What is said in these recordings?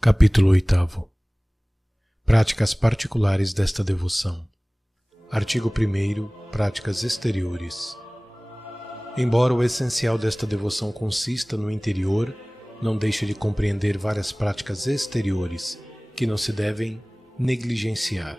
Capítulo 8 Práticas particulares desta devoção. Artigo 1 Práticas exteriores. Embora o essencial desta devoção consista no interior, não deixa de compreender várias práticas exteriores que não se devem negligenciar.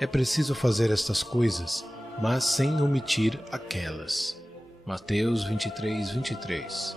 É preciso fazer estas coisas, mas sem omitir aquelas. Mateus 23, 23.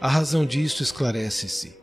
A razão disto esclarece-se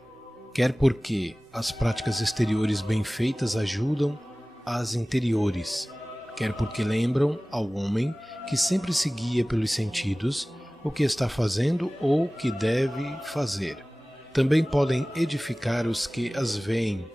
quer porque as práticas exteriores bem feitas ajudam as interiores, quer porque lembram ao homem que sempre se guia pelos sentidos o que está fazendo ou o que deve fazer. Também podem edificar os que as veem,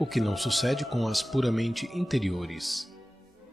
o que não sucede com as puramente interiores.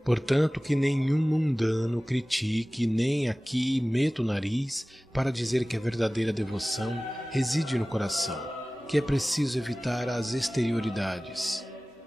Portanto, que nenhum mundano critique, nem aqui meta o nariz para dizer que a verdadeira devoção reside no coração que é preciso evitar as exterioridades,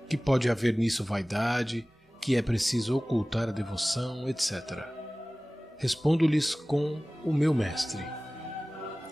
que pode haver nisso vaidade, que é preciso ocultar a devoção, etc. Respondo-lhes com o meu mestre: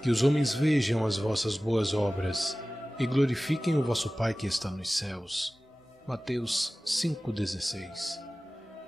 Que os homens vejam as vossas boas obras e glorifiquem o vosso Pai que está nos céus. Mateus 5,16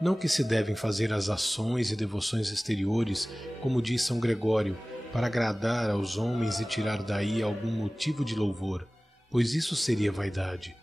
Não que se devem fazer as ações e devoções exteriores, como diz São Gregório, para agradar aos homens e tirar daí algum motivo de louvor, pois isso seria vaidade.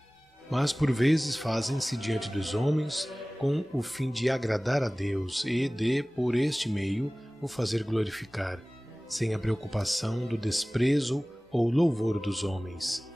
Mas por vezes fazem-se diante dos homens com o fim de agradar a Deus e de, por este meio, o fazer glorificar, sem a preocupação do desprezo ou louvor dos homens.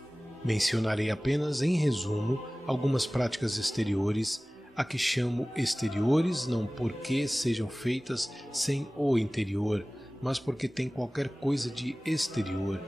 Mencionarei apenas em resumo algumas práticas exteriores a que chamo exteriores não porque sejam feitas sem o interior, mas porque tem qualquer coisa de exterior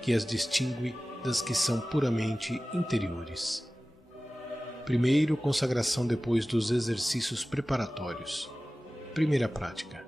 que as distingue das que são puramente interiores. Primeiro, consagração depois dos exercícios preparatórios. Primeira prática.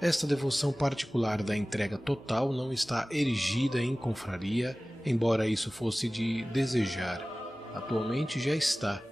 Esta devoção particular da entrega total não está erigida em confraria, embora isso fosse de desejar. Atualmente já está.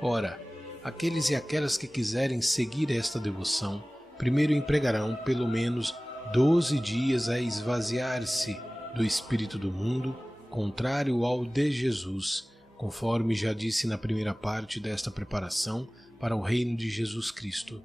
Ora, aqueles e aquelas que quiserem seguir esta devoção primeiro empregarão pelo menos doze dias a esvaziar-se do espírito do mundo, contrário ao de Jesus, conforme já disse na primeira parte desta preparação para o reino de Jesus Cristo.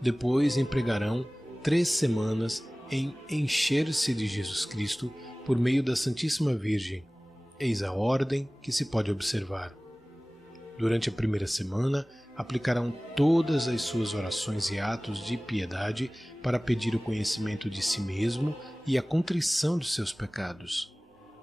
Depois empregarão três semanas em encher-se de Jesus Cristo por meio da Santíssima Virgem. Eis a ordem que se pode observar. Durante a primeira semana, aplicarão todas as suas orações e atos de piedade para pedir o conhecimento de si mesmo e a contrição dos seus pecados.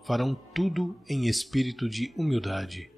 Farão tudo em espírito de humildade.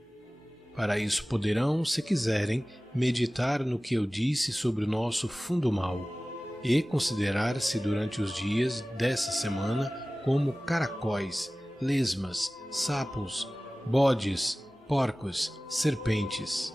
Para isso poderão, se quiserem, meditar no que eu disse sobre o nosso fundo mal e considerar-se durante os dias dessa semana como caracóis, lesmas, sapos, bodes, porcos, serpentes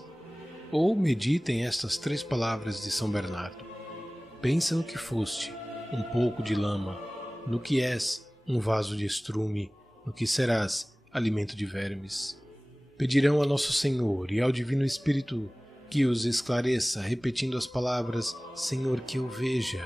ou meditem estas três palavras de São Bernardo. Pensa no que foste, um pouco de lama, no que és, um vaso de estrume, no que serás, alimento de vermes. Pedirão a Nosso Senhor e ao Divino Espírito que os esclareça, repetindo as palavras Senhor que eu veja.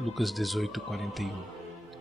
Lucas 18, 41.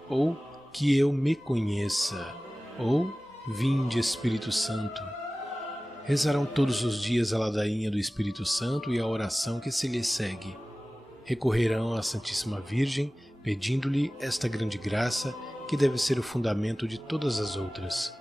Ou que eu me conheça, ou Vinde Espírito Santo rezarão todos os dias a ladainha do Espírito Santo e a oração que se lhe segue. Recorrerão à Santíssima Virgem, pedindo-lhe esta grande graça que deve ser o fundamento de todas as outras.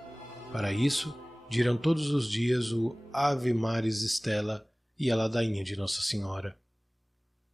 Para isso, dirão todos os dias o Ave Maris Stella e a ladainha de Nossa Senhora.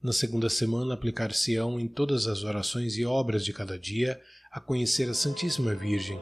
Na segunda semana, aplicar-se-ão em todas as orações e obras de cada dia a conhecer a Santíssima Virgem.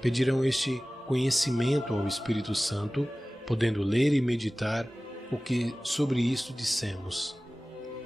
Pedirão este conhecimento ao Espírito Santo podendo ler e meditar o que sobre isto dissemos.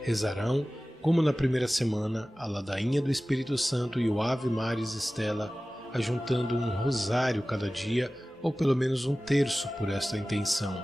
Rezarão, como na primeira semana, a ladainha do Espírito Santo e o Ave Maris Stella, ajuntando um rosário cada dia ou pelo menos um terço por esta intenção.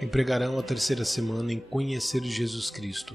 Empregarão a terceira semana em conhecer Jesus Cristo.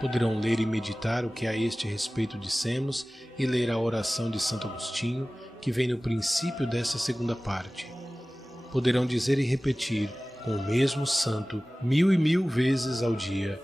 Poderão ler e meditar o que a este respeito dissemos e ler a oração de Santo Agostinho, que vem no princípio desta segunda parte poderão dizer e repetir com o mesmo santo mil e mil vezes ao dia: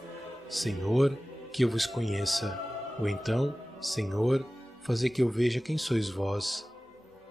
Senhor, que eu vos conheça, ou então, Senhor, fazer que eu veja quem sois vós.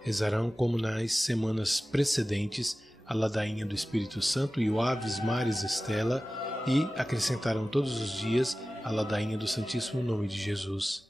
Rezarão como nas semanas precedentes a ladainha do Espírito Santo e o Aves Mares Estela e acrescentarão todos os dias a ladainha do Santíssimo Nome de Jesus.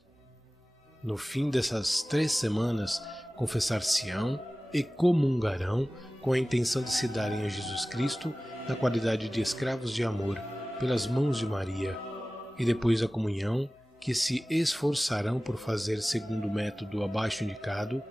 No fim dessas três semanas, confessar-se-ão e comungarão com a intenção de se darem a Jesus Cristo na qualidade de escravos de amor pelas mãos de Maria, e depois da comunhão, que se esforçarão por fazer segundo o método abaixo indicado,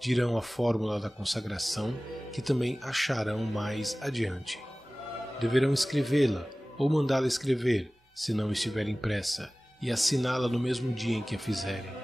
dirão a fórmula da consagração que também acharão mais adiante. Deverão escrevê-la ou mandá-la escrever, se não estiver impressa, e assiná-la no mesmo dia em que a fizerem.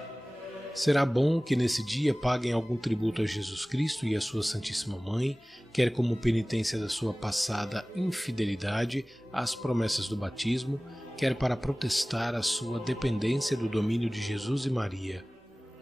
Será bom que nesse dia paguem algum tributo a Jesus Cristo e a sua Santíssima Mãe, quer como penitência da sua passada infidelidade às promessas do batismo, quer para protestar a sua dependência do domínio de Jesus e Maria.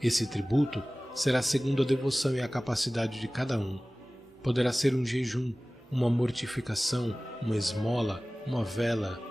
Esse tributo será segundo a devoção e a capacidade de cada um. Poderá ser um jejum, uma mortificação, uma esmola, uma vela,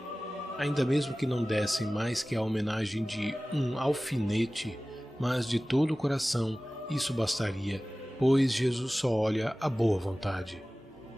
ainda mesmo que não dessem mais que a homenagem de um alfinete mas de todo o coração isso bastaria, pois Jesus só olha a boa vontade.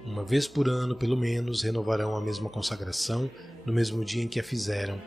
Uma vez por ano, pelo menos, renovarão a mesma consagração no mesmo dia em que a fizeram,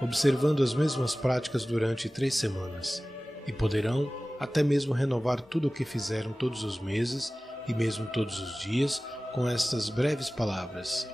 observando as mesmas práticas durante três semanas, e poderão até mesmo renovar tudo o que fizeram todos os meses e mesmo todos os dias com estas breves palavras: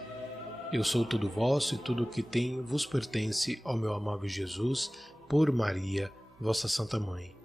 Eu sou tudo vosso e tudo o que tenho vos pertence ao meu amável Jesus, por Maria, Vossa Santa Mãe.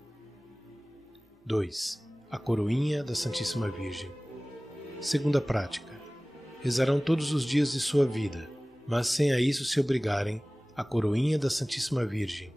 2. A coroinha da Santíssima Virgem. Segunda prática. Rezarão todos os dias de sua vida, mas sem a isso se obrigarem, a coroinha da Santíssima Virgem.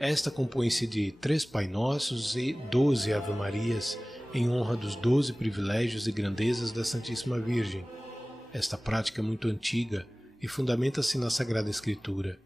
Esta compõe-se de três Pai Nossos e doze Ave Marias, em honra dos doze privilégios e grandezas da Santíssima Virgem. Esta prática é muito antiga e fundamenta-se na Sagrada Escritura.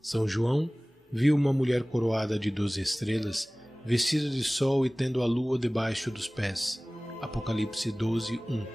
São João viu uma mulher coroada de doze estrelas, vestida de sol e tendo a lua debaixo dos pés. Apocalipse 12, 1.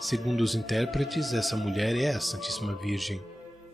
Segundo os intérpretes, essa mulher é a Santíssima Virgem.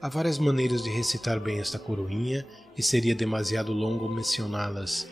Há várias maneiras de recitar bem esta coroinha e seria demasiado longo mencioná-las.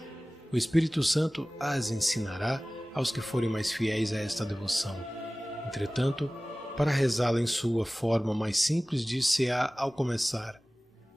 O Espírito Santo as ensinará aos que forem mais fiéis a esta devoção. Entretanto, para rezá-la em sua forma mais simples, dir-se-á ao começar: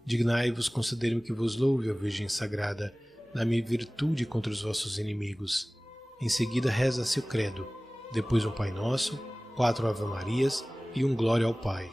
Dignai-vos conceder-me que vos louve, ó Virgem Sagrada, dá-me virtude contra os vossos inimigos. Em seguida reza-se o credo, depois um Pai Nosso, quatro Ave-Marias e um Glória ao Pai.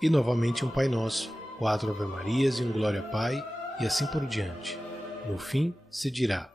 E novamente um Pai Nosso, quatro Ave-Marias e um Glória ao Pai, e assim por diante. No fim se dirá: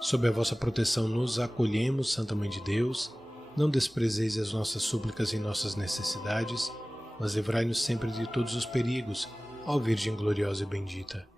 Sob a vossa proteção nos acolhemos, Santa Mãe de Deus, não desprezeis as nossas súplicas e nossas necessidades, mas livrai-nos sempre de todos os perigos ó Virgem gloriosa e bendita.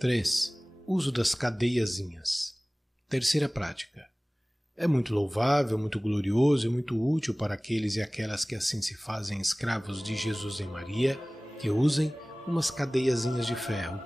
3. Uso das cadeiazinhas. Terceira prática. É muito louvável, muito glorioso e muito útil para aqueles e aquelas que assim se fazem escravos de Jesus e Maria, que usem umas cadeiazinhas de ferro.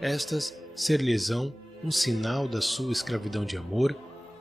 Estas ser-lhes-ão um sinal da sua escravidão de amor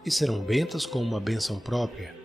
e serão bentas com uma bênção própria.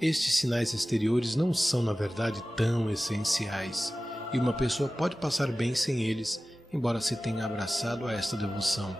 Estes sinais exteriores não são, na verdade, tão essenciais e uma pessoa pode passar bem sem eles, embora se tenha abraçado a esta devoção.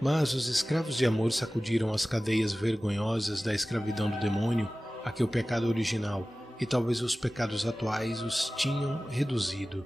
Mas os escravos de amor sacudiram as cadeias vergonhosas da escravidão do demônio a que o pecado original e talvez os pecados atuais os tinham reduzido.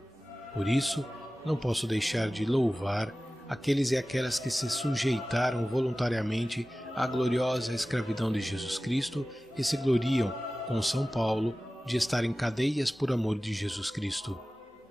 Por isso, não posso deixar de louvar aqueles e aquelas que se sujeitaram voluntariamente à gloriosa escravidão de Jesus Cristo e se gloriam, com São Paulo, de estar em cadeias por amor de Jesus Cristo.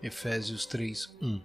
Efésios 3, 1.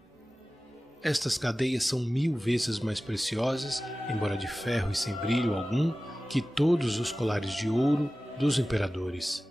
Estas cadeias são mil vezes mais preciosas, embora de ferro e sem brilho algum, que todos os colares de ouro dos imperadores.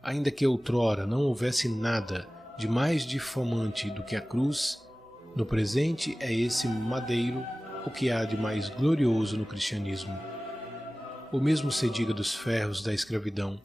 Ainda que outrora não houvesse nada de mais difamante do que a cruz, no presente é esse madeiro o que há de mais glorioso no cristianismo. O mesmo se diga dos ferros da escravidão.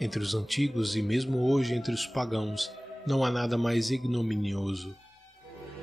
Entre os antigos e mesmo hoje entre os pagãos, não há nada mais ignominioso.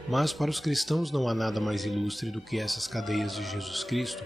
Mas para os cristãos não há nada mais ilustre do que essas cadeias de Jesus Cristo.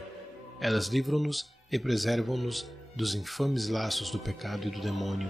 Elas livram-nos e preservam-nos dos infames laços do pecado e do demônio,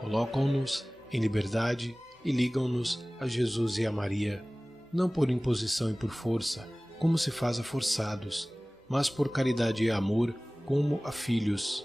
colocam-nos em liberdade e ligam-nos a Jesus e a Maria, não por imposição e por força, como se faz a forçados, mas por caridade e amor, como a filhos.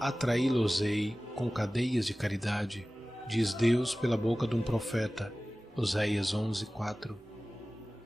Atraí-los-ei com cadeias de caridade, diz Deus pela boca de um profeta. Oséias 11, 4.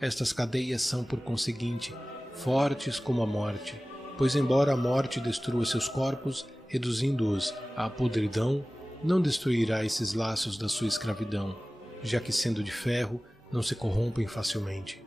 Estas cadeias são, por conseguinte, fortes como a morte, pois, embora a morte destrua seus corpos, reduzindo-os à podridão, não destruirá esses laços da sua escravidão, já que, sendo de ferro, não se corrompem facilmente.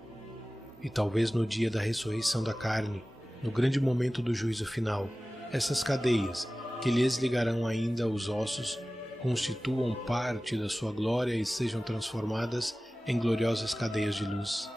E talvez no dia da ressurreição da carne, no grande momento do juízo final, essas cadeias, que lhes ligarão ainda os ossos, constituam parte da sua glória e sejam transformadas em gloriosas cadeias de luz.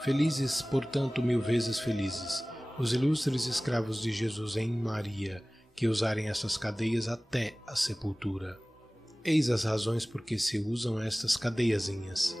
Felizes, portanto, mil vezes felizes, os ilustres escravos de Jesus em Maria, que usarem essas cadeias até a sepultura. Eis as razões por que se usam estas cadeiazinhas.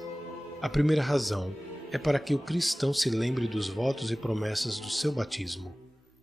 A primeira razão é para que o cristão se lembre dos votos e promessas do seu batismo,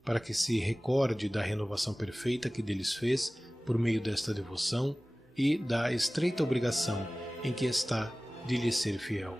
para que se recorde da renovação perfeita que deles fez por meio desta devoção e da estreita obrigação em que está de lhe ser fiel.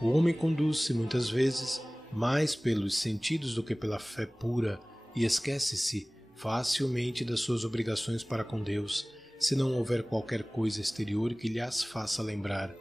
O homem conduz-se muitas vezes mais pelos sentidos do que pela fé pura e esquece-se facilmente das suas obrigações para com Deus, se não houver qualquer coisa exterior que lhe as faça lembrar.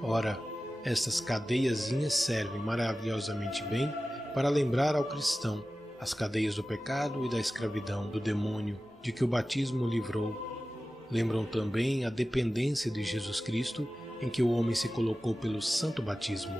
Ora, estas cadeiazinhas servem maravilhosamente bem para lembrar ao cristão as cadeias do pecado e da escravidão do demônio de que o batismo livrou. Lembram também a dependência de Jesus Cristo em que o homem se colocou pelo santo batismo,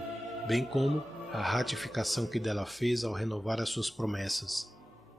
bem como a ratificação que dela fez ao renovar as suas promessas.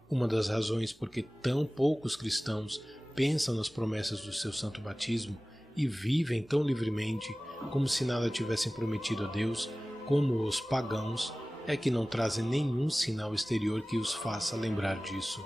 Uma das razões por que tão poucos cristãos pensam nas promessas do seu santo batismo e vivem tão livremente como se nada tivessem prometido a Deus, como os pagãos, é que não trazem nenhum sinal exterior que os faça lembrar disso.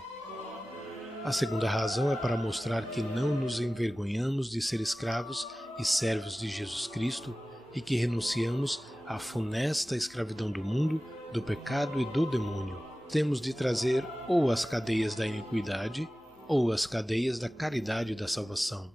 A segunda razão é para mostrar que não nos envergonhamos de ser escravos e servos de Jesus Cristo e que renunciamos à funesta escravidão do mundo, do pecado e do demônio. Temos de trazer ou as cadeias da iniquidade ou as cadeias da caridade e da salvação.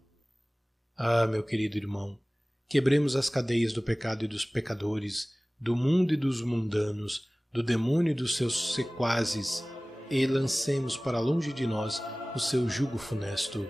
Ah, meu querido irmão, Quebremos as cadeias do pecado e dos pecadores, do mundo e dos mundanos, do demônio e dos seus sequazes, e lancemos para longe de nós o seu jugo funesto.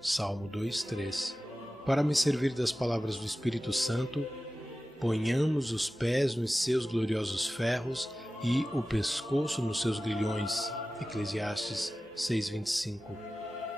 Salmo 2:3. Para me servir das palavras do Espírito Santo, ponhamos os pés nos seus gloriosos ferros e o pescoço nos seus grilhões. Eclesiastes 6:25.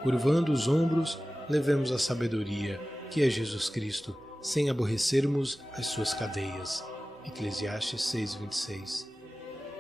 Curvando os ombros, levemos a sabedoria, que é Jesus Cristo sem aborrecermos as suas cadeias. Eclesiastes 6:26.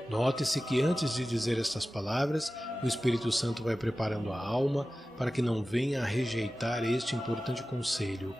Note-se que antes de dizer estas palavras, o Espírito Santo vai preparando a alma para que não venha a rejeitar este importante conselho.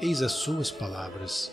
Eis as suas palavras.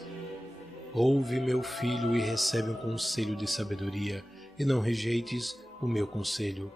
Ouve, meu filho, e recebe um conselho de sabedoria, e não rejeites o meu conselho.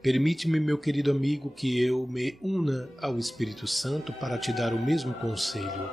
Permite-me, meu querido amigo, que eu me una ao Espírito Santo para te dar o mesmo conselho.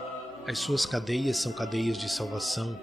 As suas cadeias são cadeias de salvação.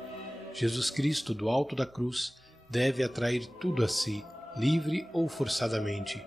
Jesus Cristo, do alto da cruz, deve atrair tudo a si, livre ou forçadamente.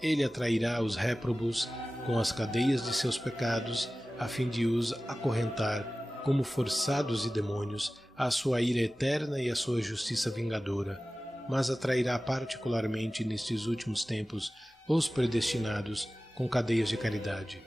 Ele atrairá os réprobos com as cadeias de seus pecados, a fim de os acorrentar, como forçados e demônios, à sua ira eterna e à sua justiça vingadora. Mas atrairá particularmente nestes últimos tempos os predestinados com cadeias de caridade.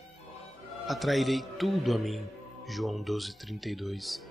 Atrairei tudo a mim, João 12:32.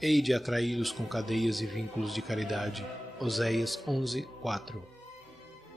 Hei de atraí-los com cadeias e vínculos de caridade. Oséias 11:4.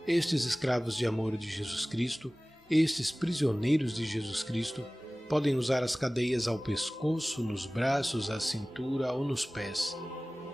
Estes escravos de amor de Jesus Cristo, estes prisioneiros de Jesus Cristo, podem usar as cadeias ao pescoço, nos braços, à cintura ou nos pés.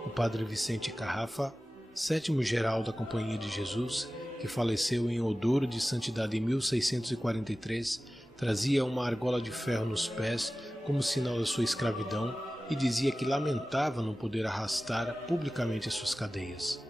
O padre Vicente Carrafa, sétimo geral da Companhia de Jesus, que faleceu em odor de santidade em 1643, trazia uma argola de ferro nos pés como sinal da sua escravidão e dizia que lamentava não poder arrastar publicamente as suas cadeias.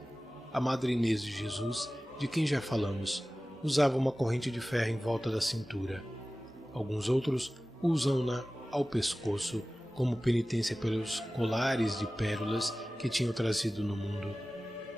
A Madre Inês de Jesus, de quem já falamos, usava uma corrente de ferro em volta da cintura. Alguns outros usam-na ao pescoço como penitência pelos colares de pérolas que tinham trazido no mundo.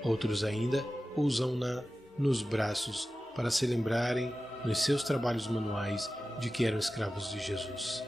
Outros ainda usam-na nos braços para se lembrarem nos seus trabalhos manuais de que eram escravos de Jesus.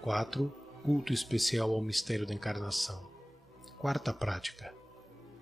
4. Culto especial ao mistério da encarnação. Quarta prática.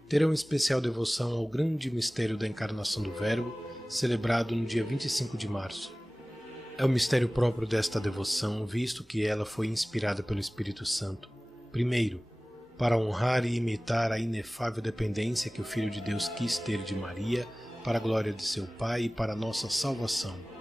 terão especial devoção ao grande mistério da encarnação do Verbo, celebrado no dia 25 de março. É o mistério próprio desta devoção, visto que ela foi inspirada pelo Espírito Santo. Primeiro, para honrar e imitar a inefável dependência que o Filho de Deus quis ter de Maria, para a glória de seu Pai e para a nossa salvação.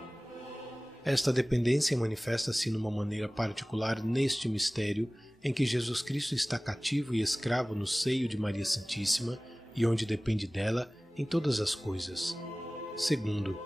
Esta dependência manifesta-se numa maneira particular neste mistério em que Jesus Cristo está cativo e escravo no seio de Maria Santíssima e onde depende dela em todas as coisas. Segundo,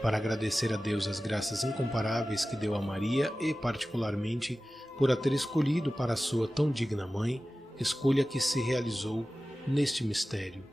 para agradecer a Deus as graças incomparáveis que deu a Maria e, particularmente, por a ter escolhido para sua tão digna mãe, escolha que se realizou neste mistério.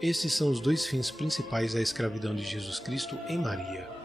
Estes são os dois fins principais da escravidão de Jesus Cristo em Maria.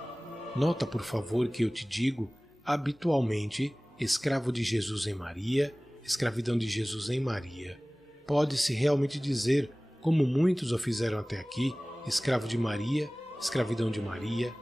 Nota, por favor, que eu te digo habitualmente escravo de Jesus em Maria, escravidão de Jesus em Maria. Pode-se realmente dizer, como muitos o fizeram até aqui, escravo de Maria, escravidão de Maria,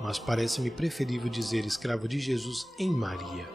mas parece-me preferível dizer escravo de Jesus em Maria,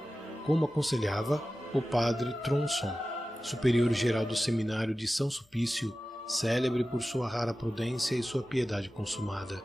como aconselhava o padre Tronson, superior geral do seminário de São Sulpício, célebre por sua rara prudência e sua piedade consumada.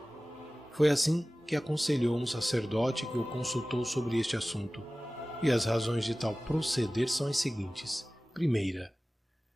Foi assim que aconselhou um sacerdote que o consultou sobre este assunto. E as razões de tal proceder são as seguintes: primeira,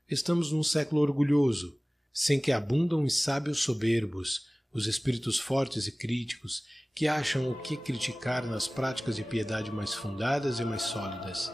estamos num século orgulhoso, sem que abundam os sábios soberbos, os espíritos fortes e críticos, que acham o que criticar nas práticas de piedade mais fundadas e mais sólidas.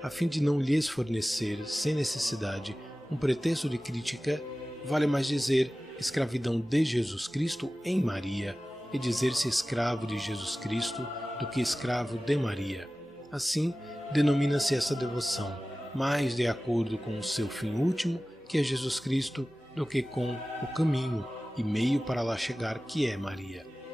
A fim de não lhes fornecer, sem necessidade, um pretexto de crítica, vale mais dizer escravidão de Jesus Cristo em Maria e dizer-se escravo de Jesus Cristo do que escravo de Maria. Assim, denomina-se essa devoção, mais de acordo com o seu fim último, que é Jesus Cristo, do que com o caminho e meio para lá chegar, que é Maria.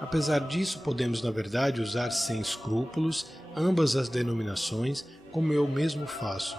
Apesar disso, podemos na verdade usar sem escrúpulos ambas as denominações, como eu mesmo faço.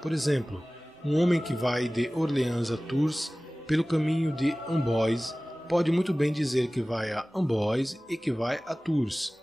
Por exemplo, um homem que vai de Orleans a Tours pelo caminho de Amboise pode muito bem dizer que vai a Amboise e que vai a Tours,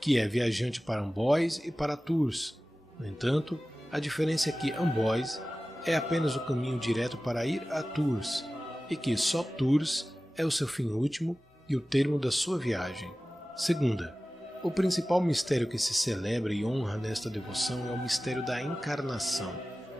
que é viajante para Amboise e para Tours. No entanto, a diferença é que Amboise é apenas o caminho direto para ir a Tours e que só Tours é o seu fim último e o termo da sua viagem. Segunda, o principal mistério que se celebra e honra nesta devoção é o mistério da encarnação,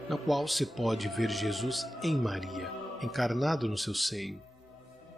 na qual se pode ver Jesus em Maria, encarnado no seu seio.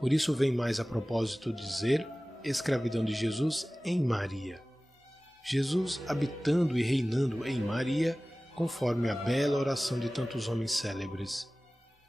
Por isso vem mais a propósito dizer escravidão de Jesus em Maria. Jesus habitando e reinando em Maria, conforme a bela oração de tantos homens célebres.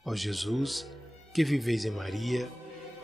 Ó Jesus, que viveis em Maria,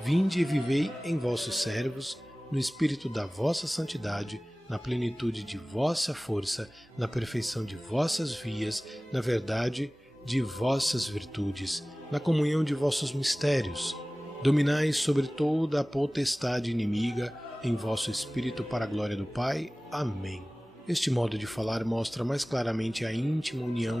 vinde e vivei em vossos servos, no espírito da vossa santidade, na plenitude de vossa força, na perfeição de vossas vias, na verdade de vossas virtudes, na comunhão de vossos mistérios Dominai sobre toda a potestade inimiga em vosso espírito para a glória do Pai. Amém. Este modo de falar mostra mais claramente a íntima união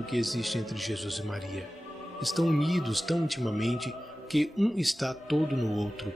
que existe entre Jesus e Maria. Estão unidos tão intimamente que um está todo no outro.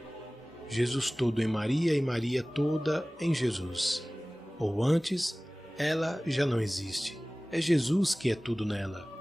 Jesus todo em Maria e Maria toda em Jesus. Ou antes, ela já não existe. É Jesus que é tudo nela.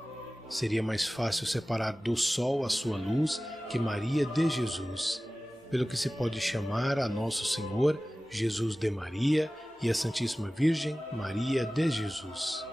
Seria mais fácil separar do sol a sua luz que Maria de Jesus, pelo que se pode chamar a Nosso Senhor Jesus de Maria e a Santíssima Virgem Maria de Jesus.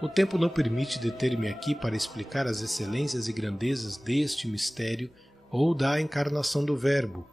O tempo não permite deter-me aqui para explicar as excelências e grandezas deste mistério ou da encarnação do Verbo.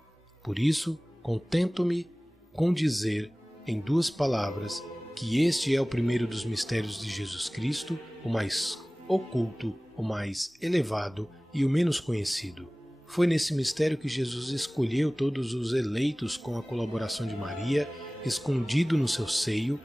Por isso, contento-me com dizer, em duas palavras, que este é o primeiro dos mistérios de Jesus Cristo, o mais oculto, o mais elevado e o menos conhecido. Foi nesse mistério que Jesus escolheu todos os eleitos com a colaboração de Maria, escondido no seu seio,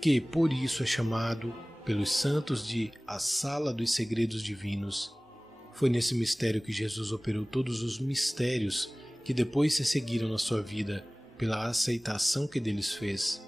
que por isso é chamado pelos santos de a Sala dos Segredos Divinos. Foi nesse mistério que Jesus operou todos os mistérios que depois se seguiram na sua vida pela aceitação que deles fez.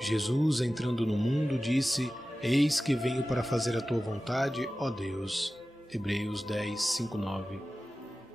Jesus, entrando no mundo, disse: Eis que venho para fazer a tua vontade, ó Deus. Hebreus 10, 5, 9.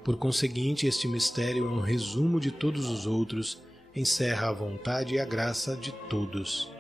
Por conseguinte, este mistério é um resumo de todos os outros, encerra a vontade e a graça de todos.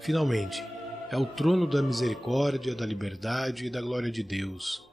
Finalmente, é o trono da misericórdia, da liberdade e da glória de Deus.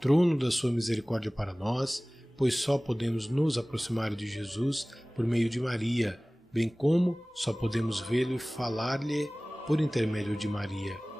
trono da sua misericórdia para nós, pois só podemos nos aproximar de Jesus por meio de Maria, bem como só podemos vê-lo e falar-lhe por intermédio de Maria.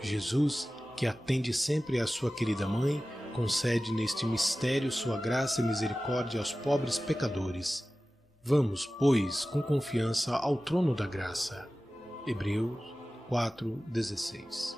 Jesus, que atende sempre à sua querida mãe, concede neste mistério sua graça e misericórdia aos pobres pecadores. Vamos, pois, com confiança ao trono da graça. Hebreus 4:16.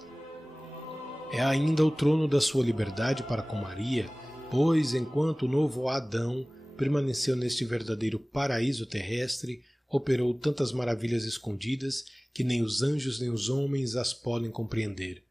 É ainda o trono da sua liberdade para com Maria, pois enquanto o novo Adão permaneceu neste verdadeiro paraíso terrestre, operou tantas maravilhas escondidas que nem os anjos nem os homens as podem compreender.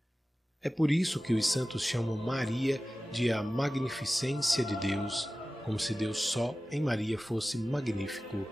É por isso que os santos chamam Maria de a magnificência de Deus, como se Deus só em Maria fosse magnífico.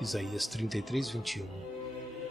Isaías 33, 21.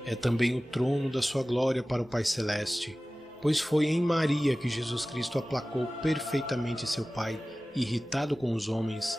É também o trono da sua glória para o Pai Celeste, pois foi em Maria que Jesus Cristo aplacou perfeitamente seu Pai, irritado com os homens.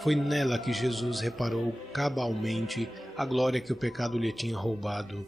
Foi nela que Jesus reparou cabalmente a glória que o pecado lhe tinha roubado.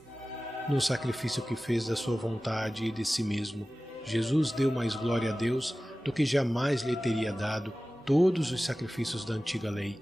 No sacrifício que fez da sua vontade e de si mesmo, Jesus deu mais glória a Deus do que jamais lhe teria dado todos os sacrifícios da antiga lei.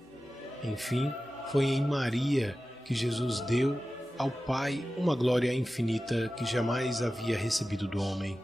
Enfim, foi em Maria que Jesus deu ao Pai uma glória infinita que jamais havia recebido do homem.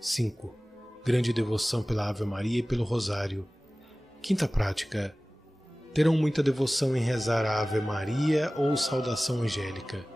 5. Grande devoção pela Ave Maria e pelo Rosário. Quinta prática. Terão muita devoção em rezar a Ave Maria ou saudação angélica.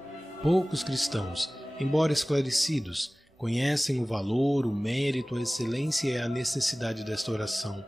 Poucos cristãos, embora esclarecidos, conhecem o valor, o mérito, a excelência e a necessidade desta oração.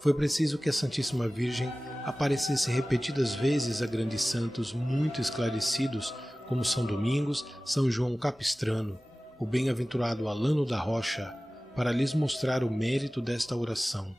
Foi preciso que a Santíssima Virgem aparecesse repetidas vezes a grandes santos muito esclarecidos, como São Domingos, São João Capistrano, o bem-aventurado Alano da Rocha, para lhes mostrar o mérito desta oração.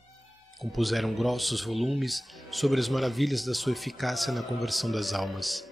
Compuseram grossos volumes sobre as maravilhas da sua eficácia na conversão das almas.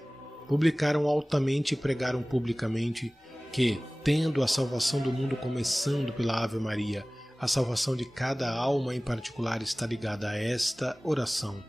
Publicaram altamente e pregaram publicamente que, tendo a salvação do mundo começando pela Ave Maria, a salvação de cada alma em particular está ligada a esta oração.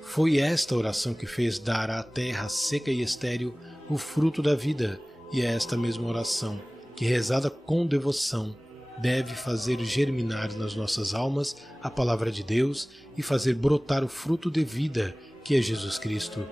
Foi esta oração que fez dar à terra seca e estéril o fruto da vida, e é esta mesma oração que, rezada com devoção, deve fazer germinar nas nossas almas a palavra de Deus e fazer brotar o fruto de vida, que é Jesus Cristo.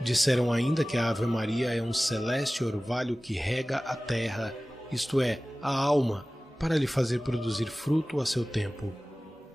Disseram ainda que a Ave Maria é um celeste orvalho que rega a terra, isto é, a alma, para lhe fazer produzir fruto a seu tempo.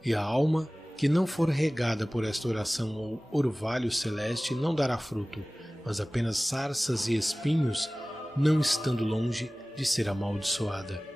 E a alma, que não for regada por esta oração ou orvalho celeste, não dará fruto, mas apenas sarças e espinhos, não estando longe de ser amaldiçoada.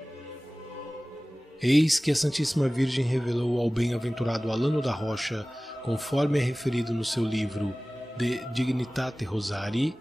Eis que a Santíssima Virgem revelou ao bem-aventurado Alano da Rocha, conforme é referido no seu livro de Dignitate Rosari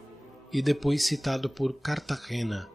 e depois citado por Cartagena,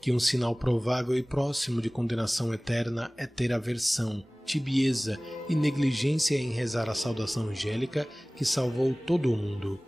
que um sinal provável e próximo de condenação eterna é ter aversão, tibieza e negligência em rezar a saudação angélica que salvou todo o mundo.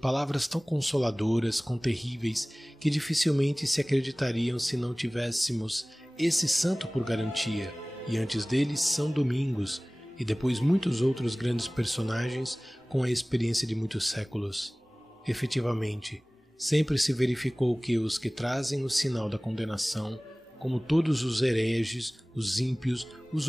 Palavras tão consoladoras, terríveis, que dificilmente se acreditariam se não tivéssemos esse santo por garantia, e antes dele São Domingos, e depois muitos outros grandes personagens com a experiência de muitos séculos. Efetivamente, sempre se verificou que os que trazem o sinal da condenação, como todos os hereges, os ímpios, os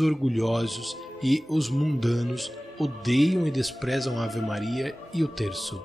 orgulhosos e os mundanos, odeiam e desprezam a Ave Maria e o terço.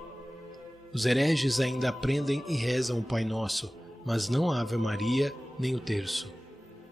Os hereges ainda aprendem e rezam o Pai Nosso, mas não a Ave Maria nem o terço.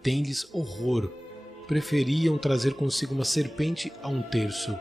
Tem-lhes horror preferiam trazer consigo uma serpente a um terço.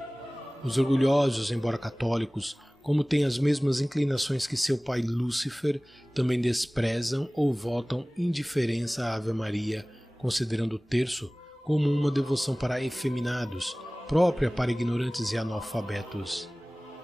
Os orgulhosos, embora católicos, como têm as mesmas inclinações que seu pai Lúcifer, também desprezam ou votam indiferença à Ave Maria, considerando o terço como uma devoção para efeminados, própria para ignorantes e analfabetos.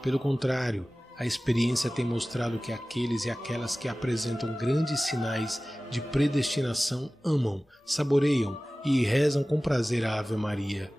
Pelo contrário, a experiência tem mostrado que aqueles e aquelas que apresentam grandes sinais de predestinação amam, saboreiam e rezam com prazer a Ave Maria,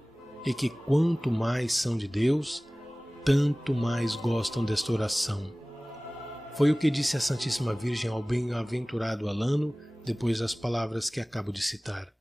e que quanto mais são de Deus, tanto mais gostam desta oração. Foi o que disse a Santíssima Virgem ao bem-aventurado Alano depois das palavras que acabo de citar.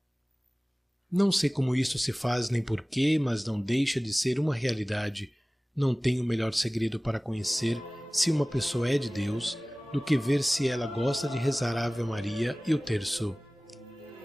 Não sei como isto se faz nem porquê, mas não deixa de ser uma realidade. Não tenho melhor segredo para conhecer se uma pessoa é de Deus do que ver se ela gosta de rezar a Ave Maria e o terço.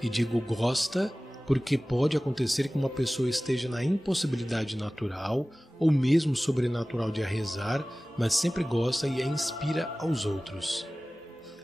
E digo gosta porque pode acontecer que uma pessoa esteja na impossibilidade natural ou mesmo sobrenatural de a rezar, mas sempre gosta e a inspira aos outros.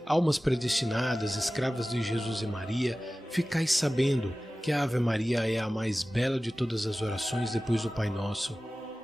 Almas predestinadas, escravas de Jesus e Maria, ficais sabendo que a Ave Maria é a mais bela de todas as orações depois do Pai Nosso.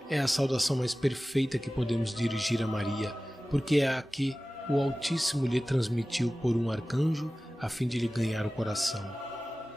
É a saudação mais perfeita que podemos dirigir a Maria, porque é a que o Altíssimo lhe transmitiu por um arcanjo a fim de lhe ganhar o coração.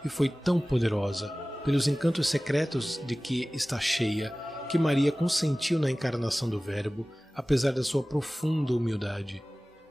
E foi tão poderosa, pelos encantos secretos de que está cheia, que Maria consentiu na encarnação do Verbo, apesar da sua profunda humildade.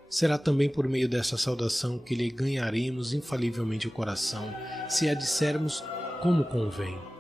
Será também por meio dessa saudação que lhe ganharemos infalivelmente o coração, se a dissermos como convém.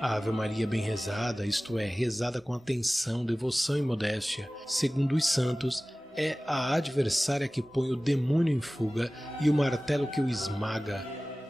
A Ave Maria bem rezada, isto é, rezada com atenção, devoção e modéstia, segundo os santos, é a adversária que põe o demônio em fuga e o martelo que o esmaga.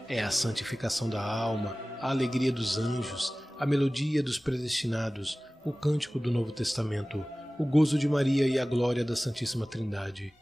É a santificação da alma, a alegria dos anjos, a melodia dos predestinados, o cântico do Novo Testamento, o gozo de Maria e a glória da Santíssima Trindade.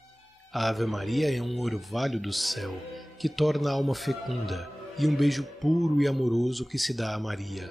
A Ave Maria é um orvalho do céu que torna a alma fecunda e um beijo puro e amoroso que se dá a Maria.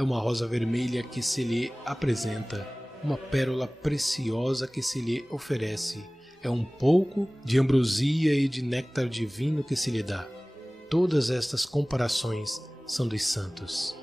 É uma rosa vermelha que se lhe apresenta uma pérola preciosa que se lhe oferece. É um pouco de ambrosia e de néctar divino que se lhe dá. Todas estas comparações são dos santos.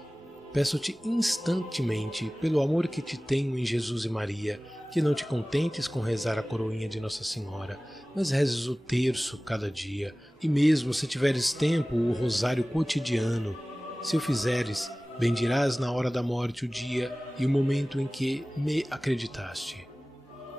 Peço-te instantemente, pelo amor que te tenho em Jesus e Maria, que não te contentes com rezar a coroinha de Nossa Senhora, mas rezes o terço cada dia, e mesmo se tiveres tempo, o rosário cotidiano. Se o fizeres, bendirás na hora da morte o dia e o momento em que me acreditaste.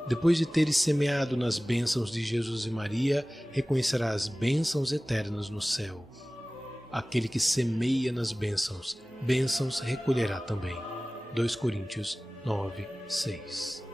Depois de teres semeado nas bênçãos de Jesus e Maria, reconhecerás bênçãos eternas no céu. Aquele que semeia nas bênçãos, bênçãos recolherá também. 2 Coríntios 9, 6.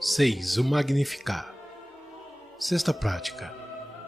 6. O Magnificar. Sexta prática.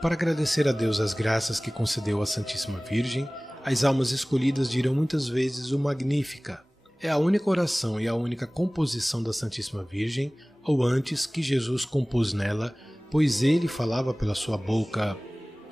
Para agradecer a Deus as graças que concedeu à Santíssima Virgem, as almas escolhidas dirão muitas vezes o Magnífica, é a única oração e a única composição da Santíssima Virgem, ou antes que Jesus compôs nela, pois ele falava pela sua boca.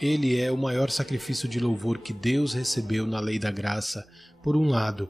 Ele é o maior sacrifício de louvor que Deus recebeu na lei da graça, por um lado,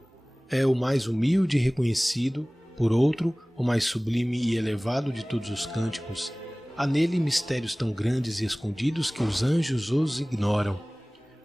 é o mais humilde e reconhecido, por outro, o mais sublime e elevado de todos os cânticos. Há nele mistérios tão grandes e escondidos que os anjos os ignoram.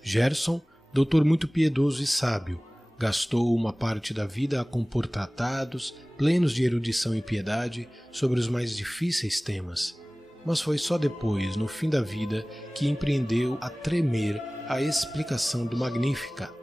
Gerson, doutor muito piedoso e sábio, Gastou uma parte da vida a compor tratados, plenos de erudição e piedade, sobre os mais difíceis temas. Mas foi só depois, no fim da vida, que empreendeu a tremer a explicação do Magnífica,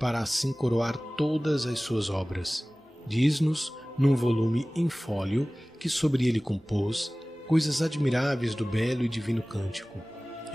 para assim coroar todas as suas obras. Diz-nos, num volume em fólio, que sobre ele compôs coisas admiráveis do belo e divino cântico.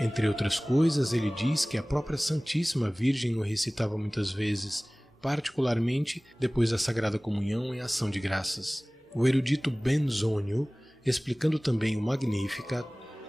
Entre outras coisas, ele diz que a própria Santíssima Virgem o recitava muitas vezes, particularmente depois da Sagrada Comunhão em ação de graças. O erudito Benzônio, explicando também o Magnífica,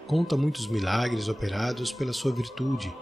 conta muitos milagres operados pela sua virtude.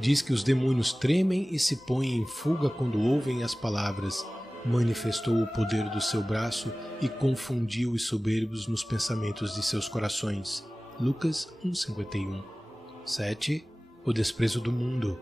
Diz que os demônios tremem e se põem em fuga quando ouvem as palavras. Manifestou o poder do seu braço e confundiu os soberbos nos pensamentos de seus corações. Lucas 1,51 7. O desprezo do mundo.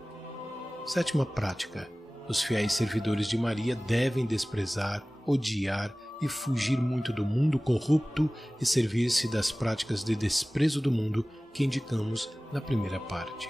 Sétima prática os fiéis servidores de Maria devem desprezar, odiar e fugir muito do mundo corrupto e servir-se das práticas de desprezo do mundo que indicamos na primeira parte.